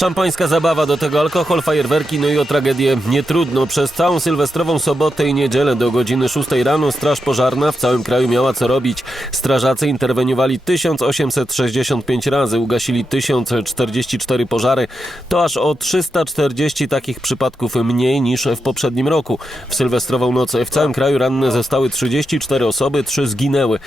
Szampańska zabawa, do tego alkohol, fajerwerki, no i o tragedię nie trudno. Przez całą sylwestrową sobotę i niedzielę do godziny 6 rano Straż Pożarna w całym kraju miała co robić. Strażacy interweniowali 1865 razy, ugasili 1044 pożary. To aż o 340 takich przypadków mniej niż w poprzednim roku. W sylwestrową noc w całym kraju ranne zostały 34 osoby, 3 zginęły.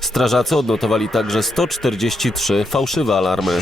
Strażacy odnotowali także 143 fałszywe alarmy.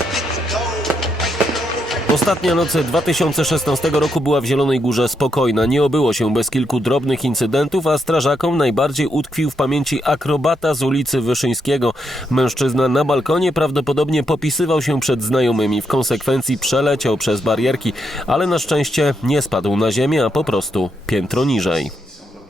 Ostatnia noc 2016 roku była w Zielonej Górze spokojna. Nie obyło się bez kilku drobnych incydentów, a strażakom najbardziej utkwił w pamięci akrobata z ulicy Wyszyńskiego. Mężczyzna na balkonie prawdopodobnie popisywał się przed znajomymi. W konsekwencji przeleciał przez barierki, ale na szczęście nie spadł na ziemię, a po prostu piętro niżej.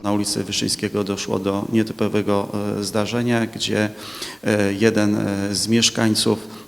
Na ulicy Wyszyńskiego doszło do nietypowego e, zdarzenia, gdzie e, jeden e, z mieszkańców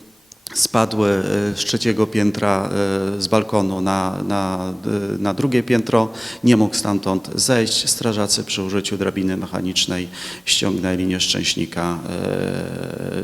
spadł e, z trzeciego piętra e, z balkonu na, na, e, na drugie piętro, nie mógł stamtąd zejść. Strażacy przy użyciu drabiny mechanicznej ściągnęli nieszczęśnika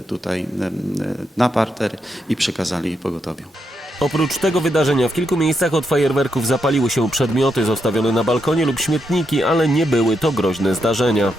tutaj na parter i przekazali pogotowiu. Oprócz tego wydarzenia w kilku miejscach od fajerwerków zapaliły się przedmioty zostawione na balkonie lub śmietniki, ale nie były to groźne zdarzenia.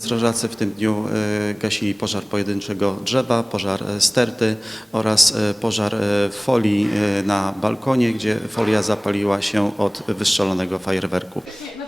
Strażacy w tym dniu e, gasili pożar pojedynczego drzewa, pożar e, sterty oraz e, pożar folii na balkonie, gdzie folia zapaliła się od wystrzelonego fajerwerku.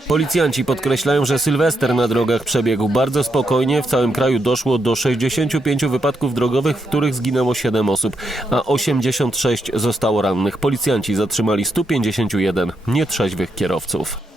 Policjanci podkreślają, że Sylwester na drogach przebiegł bardzo spokojnie. W całym kraju doszło do 65 wypadków drogowych, w których zginęło 7 osób, a 86 zostało rannych. Policjanci zatrzymali 151 nietrzeźwych kierowców.